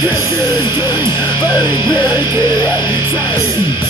This is doing very, very, very insane.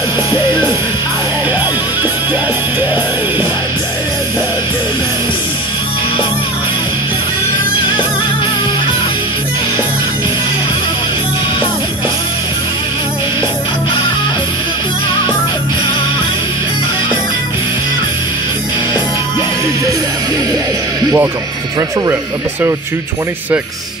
Welcome to Torrential Riff, episode 226.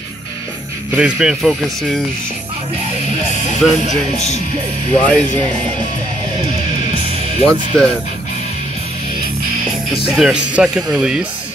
Today's band focus is Vengeance Rising Once Dead. This is their second release.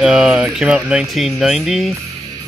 Uh, it came out in 1990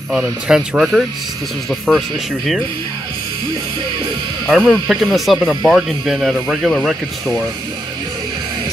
on Intense Records. This was the first issue here. I remember picking this up in a bargain bin at a regular record store.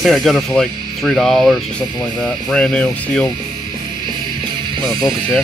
I think I got it for like three dollars or something like that. Brand new, sealed. Focus here.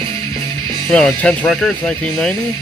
Come out on Intense Records, 1990.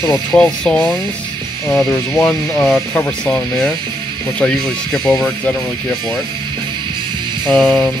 Total 12 songs. Uh, there was one uh, cover song there, which I usually skip over because I don't really care for it. Um,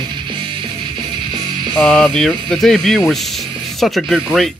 uh, the the debut was such a good, great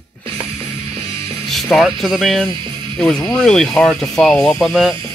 start to the band. It was really hard to follow up on that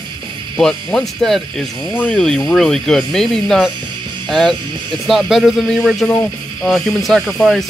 but Once Dead is really, really good. Maybe not at, it's not better than the original uh, Human Sacrifice,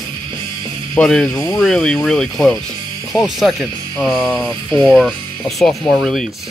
but it is really, really close. Close second uh, for a sophomore release.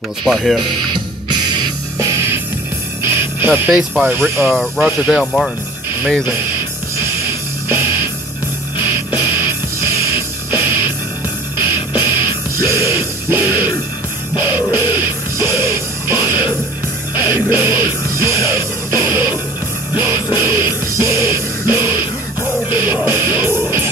Little spot here. That bass by uh, Roger Dale Martin, amazing.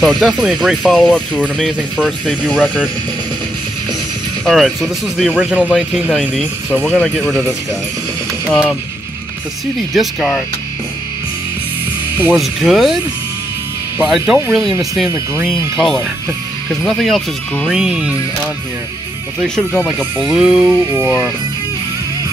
So definitely a great follow-up to an amazing first debut record. All right, so this is the original 1990. So we're gonna get rid of this guy. Um, the CD disc art was good, but I don't really understand the green color because nothing else is green on here. If they should have done like a blue or,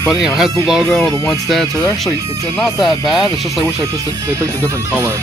but you know, has the logo, the Once Dead, so actually it's not that bad. It's just I wish I picked they picked a different color.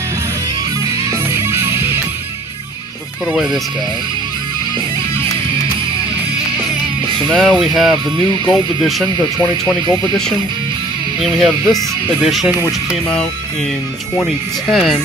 Let's put away this guy. So now we have the new gold edition, the 2020 gold edition, and we have this edition which came out in 2010,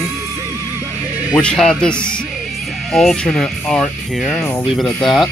which had this alternate art here. I'll leave it at that.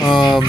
Um,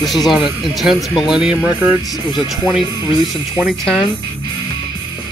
this was on Intense Millennium Records. It was a 20 released in 2010.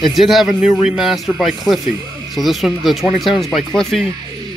It did have a new remaster by Cliffy. So this one, the 2010 is by Cliffy,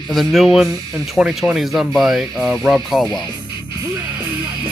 and the new one in 2020 is done by uh, Rob Caldwell.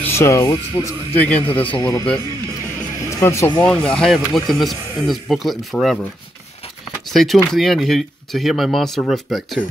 So let's let's dig into this a little bit. It's been so long that I haven't looked in this in this booklet in forever. Stay tuned to the end to hear my monster riff back too.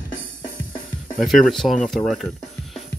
My favorite song off the record.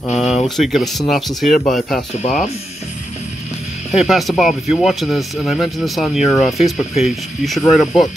Uh, looks like you get a synopsis here by Pastor Bob. Hey, Pastor Bob, if you're watching this, and I mentioned this on your uh, Facebook page, you should write a book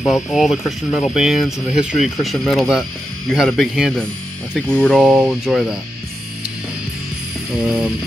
about all the Christian metal bands and the history of Christian metal that you had a big hand in. I think we would all enjoy that. Um,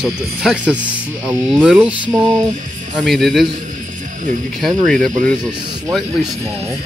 so the text is a little small. I mean, it is, you know, you can read it, but it is a slightly small.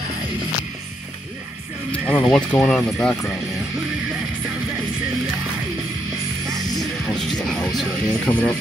I don't know what's going on in the background there. It's just a house here coming up.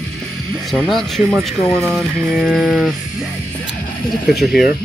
So not too much going on here. There's a picture here.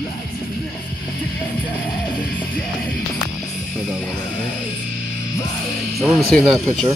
I remember seeing that picture.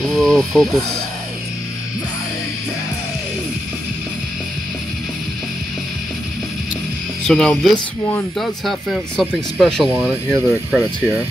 Whoa, focus. So now this one does have something special on it. Here the credits here.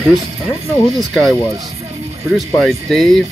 Produced, I don't know who this guy was. Produced by Dave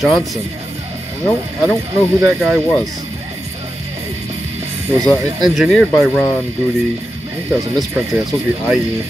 Johnson. I don't, I don't know who that guy was. It was uh, engineered by Ron Goody. I think that was a misprint there. It's supposed to be IE.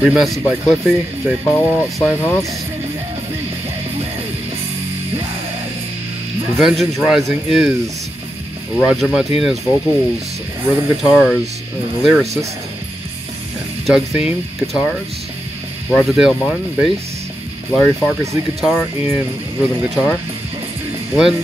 Remastered by Cliffy, Jay Powell, Steinhaus. Vengeance Rising is Roger Martinez vocals, rhythm guitars, and lyricist. Doug Thieme guitars. Roger Dale Martin bass. Larry Farkas lead guitar and rhythm guitar. Glenn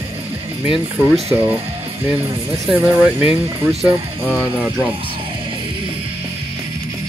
Mancaruso, Man, am I saying that right? Min Caruso on uh, drums.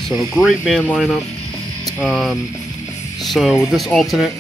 So great band lineup. Um, so this alternate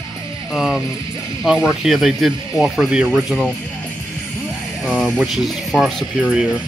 um, artwork here, they did offer the original, um, which is far superior.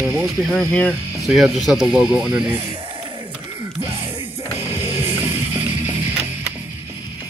And what was behind here? So had just had the logo underneath.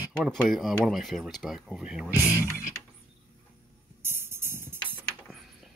I want to play uh, one of my favorites back over here. Right?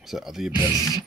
Is that The Abyss?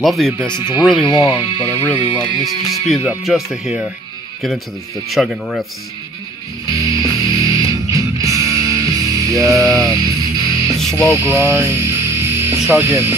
Love The Abyss. It's really long, but I really love it. Let me speed it up just to hear. Get into the, the chugging riffs. Yeah. Slow grind. Chugging.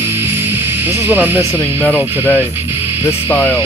This is what I'm missing in metal today. This style.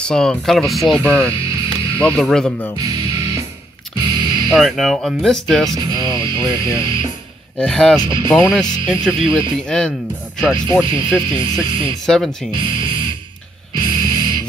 Song. Kind of a slow burn. Love the rhythm though. Alright, now on this disc, oh, the glare here. It has a bonus interview at the end of tracks 14, 15, 16, 17.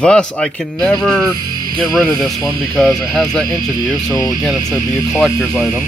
Thus, I can never get rid of this one because it has that interview. So, again, it's to be a collector's item.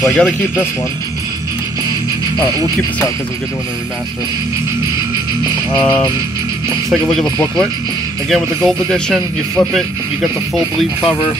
So, I got to keep this one. Alright, we'll keep this out because we're doing the remaster. Um, take a look at the booklet. Again, with the gold edition, you flip it, you get the full bleed cover.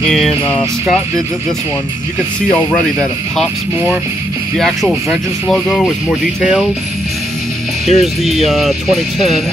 And uh, Scott did this one. You can see already that it pops more. The actual Vengeance logo is more detailed. Here's the uh, 2010.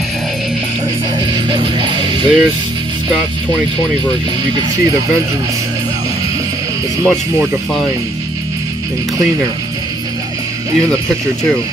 There's Scott's 2020 version. You can see the Vengeance is much more defined and cleaner. Even the picture too.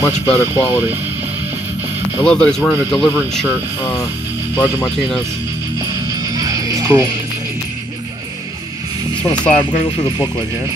Much better quality. I love that he's wearing a Deliverance shirt, uh, Roger Martinez. It's cool. This one aside, we're to go through the booklet here.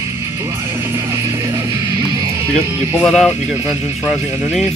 You, get, you pull that out, you get Vengeance Rising underneath.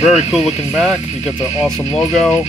Very cool looking back. You get the awesome logo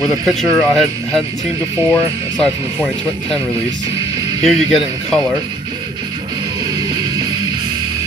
with a picture I had, hadn't seen before, aside from the 2010 release. Here you get it in color.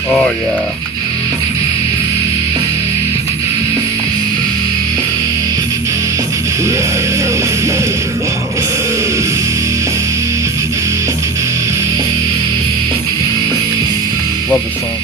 Oh yeah. Love this song.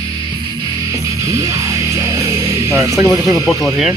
Alright, let's take a look through the booklet here.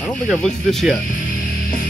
I don't think I've looked at this yet.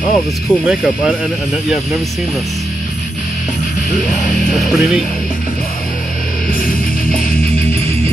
Oh, this cool makeup. I, yeah, I've never seen this. That's pretty neat.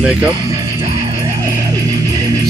Makeup.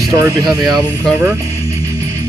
Story behind the album cover.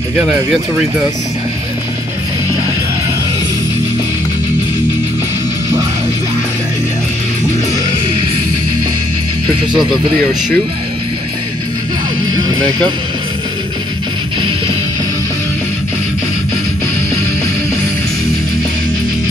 Again, I have yet to read this. Pictures of the video shoot. The makeup.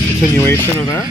Continuation of that.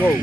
Whoa.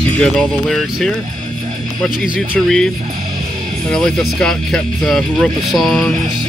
You get all the lyrics here. Much easier to read. And I like that Scott kept uh, who wrote the songs.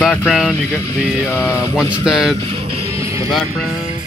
Background, you get the uh, Once Dead in the background.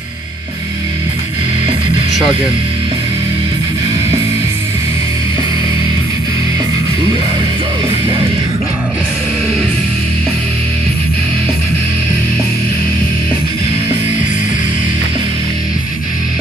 Chugging.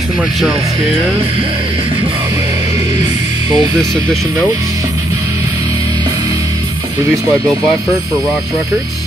too much else here. Gold Disc Edition Notes. Released by Bill Byford for Roxx Records.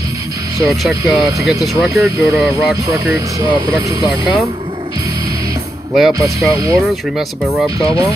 So check uh, to get this record, go to roxxrecordsproductions.com. Uh, Layout by Scott Waters, remastered by Rob Caldwell.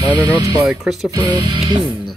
Liner notes by Christopher Keane.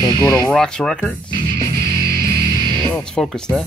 So go to Roxx Records. Well, let's focus there.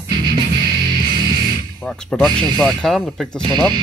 RoxxProductions.com to pick this one up.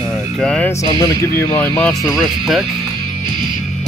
Alright, guys, I'm going to give you my Monster Riff pick.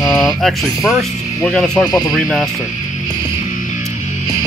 Uh, actually, first, we're going to talk about the remaster.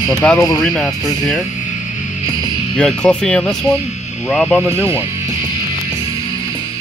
The Battle of the Remasters here. You had Cliffy on this one, Rob on the new one.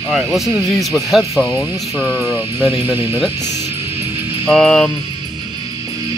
Alright, listen to these with headphones for uh, many, many minutes. Um,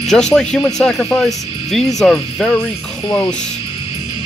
just like Human Sacrifice, these are very close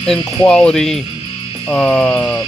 in quality, uh,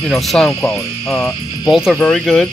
you know, sound quality. Uh, both are very good.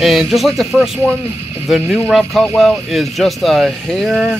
And just like the first one, the new Rob Caldwell is just a hair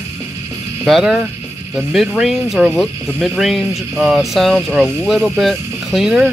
better. The mid range or the mid range uh, sounds are a little bit cleaner.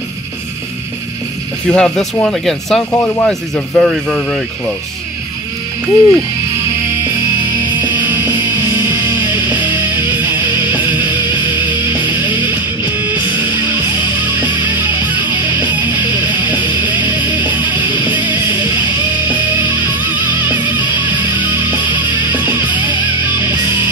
If you have this one, again, sound quality wise, these are very, very, very close. Woo!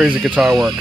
Crazy guitar work.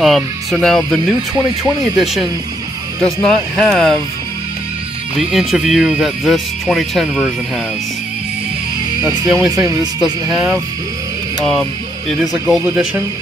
Um, so now the new 2020 edition does not have the interview that this 2010 version has. That's the only thing this doesn't have. Um, it is a gold edition,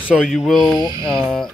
so you will, uh,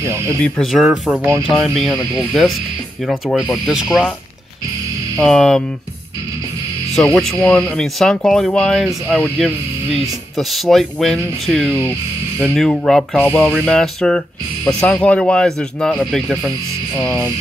you know, it'll be preserved for a long time being on a gold disc. You don't have to worry about disc rot. Um, so which one? I mean, sound quality wise, I would give the the slight win to the new Rob Caldwell remaster. But sound quality wise, there's not a big difference. Um,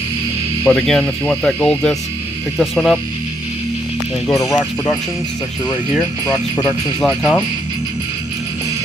but again, if you want that gold disc, pick this one up and go to Roxx Productions. It's actually right here, roxxproductions.com.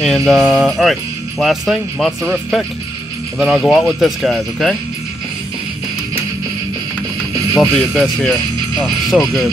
And uh, all right, last thing, Monster Riff pick, and then I'll go out with this, guys. Okay? Love the Abyss here. Oh, so good.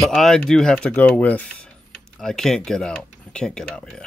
But I do have to go with I Can't Get Out. I Can't Get Out here.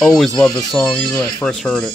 Always loved this song, even when I first heard it.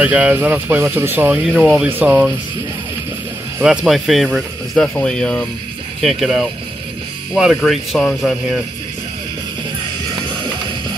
Alright guys, I don't have to play much of the song. You know all these songs. But that's my favorite. It's definitely um, Can't Get Out. A lot of great songs on here.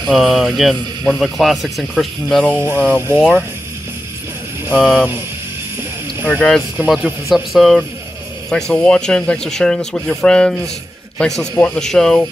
Uh, again, one of the classics in Christian metal uh, lore. Um, Alright guys, that's going to do for this episode. Thanks for watching. Thanks for sharing this with your friends. Thanks for supporting the show.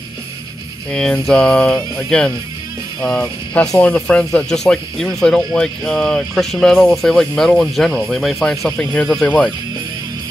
And uh, again, uh, pass along to friends that just like, even if they don't like uh, Christian metal, if they like metal in general, they may find something here that they like.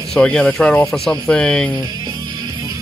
So again, I try to offer something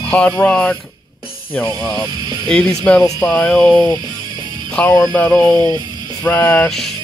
hard rock, you know, uh, 80s metal style, power metal, thrash,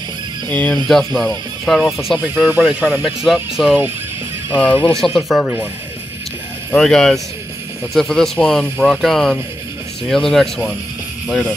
and death metal. I try to offer something for everybody. I try to mix it up, so uh, a little something for everyone. All right, guys, that's it for this one. Rock on. See you on the next one. Later.